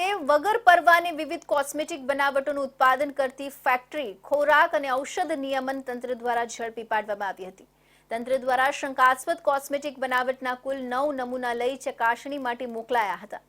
ખાતે વગર પરવાને વિવિધ કોસ્મેટિક બનાવટોનું ઉત્પાદન કરતી ફેક્ટરી ખોરાક અને ઔષધ નિયમન તંત્ર દ્વારા ઝડપી પાડવામાં આવી હતી. તંત્ર દ્વારા શંકાસ્પદ કોસ્મેટિક બનાવટના કુલ નવ નમૂના લઈ ચકાસણી માટે મોકલાયા હતા.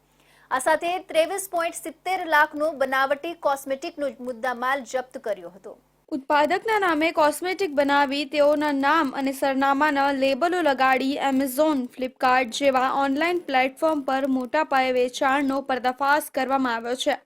આ સાથે ત્રેવીસ પોઈન્ટ સિત્તેર લાખનો બનાવટી કોસ્મેટિકનો મુદ્દામાલ જપ્ત કર્યો હતો. ઉત્પાદકના નામે કોસ્મેટિક બનાવી તેઓના નામ અને સરનામાના લેબલો લગાડી એમેઝોન ફ્લિપકાર્ટ જેવા ઓનલાઈન પ્લેટફોર્મ પર મોટા પાયે વેચાણનો પર્દાફાશ કરવામાં આવ્યો છે.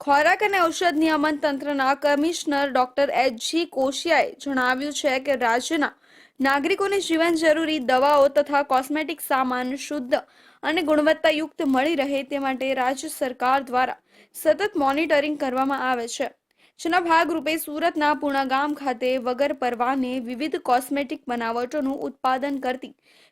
ખોરાક અને ઔષધ નિયમન તંત્રના કમિશનર ડોક્ટર એચ. જી. કોશિયાએ જણાવ્યું છે કે રાજ્યના નાગરિકોને જીવન જરૂરી દવાઓ તથા કોસ્મેટિક સામાન શુદ્ધ અને ગુણવત્તાયુક્ત મળી રહે તે માટે રાજ્ય સરકાર દ્વારા સતત મોનિટરિંગ કરવામાં આવે છે. જેના ભાગરૂપે સુરતના પૂણા ગામ ખાતે વગર પરવાને વિવિધ કોસ્મેટિક બનાવટોનું ઉત્પાદન કરતી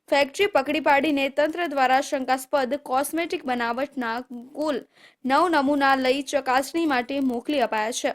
ફેક્ટરી પકડી પાડીને તંત્ર દ્વારા શંકાસ્પદ કોસ્મેટિક બનાવટના કુલ નવ નમૂના લઈ ચકાસણી માટે મોકલી અપાયા છે.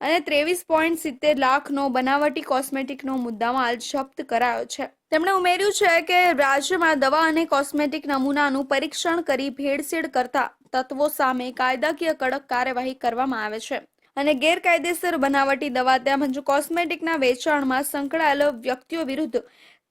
અને ત્રેવીસ પોઈન્ટ સિત્તેર લાખનો બનાવટી કોસ્મેટિકનો મુદ્દામાલ જપ્ત કરાયો છે. તેમણે ઉમેર્યું છે કે રાજ્યમાં દવા અને કોસ્મેટિક નમૂનાનું પરીક્ષણ કરી ભેળસેળ કરતા તત્વો સામે કાયદાકીય કડક કાર્યવાહી કરવામાં આવે છે. અને ગેરકાયદેસર બનાવટી દવા તેમજ કોસ્મેટિકના વેચાણમાં સંકળાયેલો વ્યક્તિઓ વિરુદ્ધ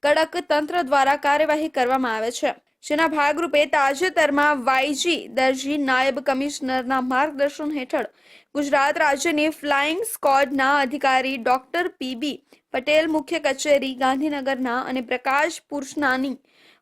કડક તંત્ર દ્વારા કાર્યવાહી કરવામાં આવે છે. જેના ભાગરૂપે તાજેતરમાં વાયજી દરજી નાયબ કમિશનરના માર્ગદર્શન હેઠળ ગુજરાત રાજ્યની ફ્લાઇંગ સ્કોડના અધિકારી ડોક્ટર પીબી પટેલ, મુખ્ય કચેરી ગાંધીનગરના અને પ્રકાશ પુરુષનાની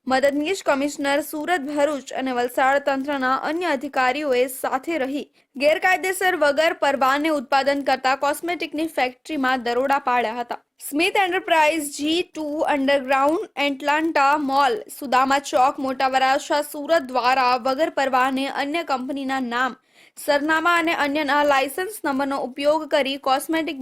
મદદનીશ કમિશનર સુરત ભરૂચ અને વલસાડ તંત્રના અન્ય અધિકારીઓએ સાથે રહી ગેરકાયદેસર વગર પરવાને ઉત્પાદન કરતા કોસ્મેટિકની ફેક્ટરીમાં દરોડા પાડ્યા હતા. Smith enterprise G two underground Atlanta mall, Sudama Chowk, Mota Varachha Surat દ્વારા વગર પરવાને અન્ય કંપનીના નામ, સરનામા અને અન્યના લાયસન્સ નંબરનો ઉપયોગ કરી કોસ્મેટિક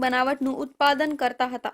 બનાવટનું ઉત્પાદન કરતા હતા.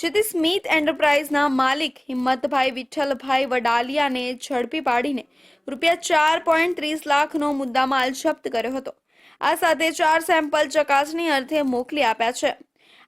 જેથી સ્મિથ એન્ટરપ્રાઇઝના માલિક હિંમતભાઈ વિઠ્ઠલભાઈ વડાલિયાને ઝડપી પાડીને રૂપિયા ચાર પોઈન્ટ ત્રીસ લાખનો મુદ્દામાલ જપ્ત કર્યો હતો. આ સાથે ચાર સેમ્પલ ચકાસણી અર્થે મોકલી આપ્યા છે.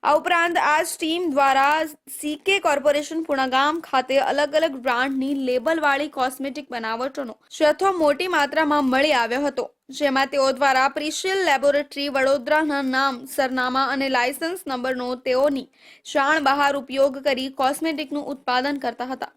આ ઉપરાંત આ ટીમ દ્વારા સીકે કોર્પોરેશન પુણાગામ ખાતે અલગ અલગ બ્રાન્ડની લેબલવાળી કોસ્મેટિક બનાવટોનો જથ્થો મોટી માત્રામાં મળી આવ્યો હતો. જેમાં તેઓ દ્વારા પ્રિશિયલ લેબોરેટરી વડોદરાના નામ, સરનામા અને લાયસન્સ નંબરનો તેઓની જાણ બહાર ઉપયોગ કરી કોસ્મેટિકનું ઉત્પાદન કરતા હતા.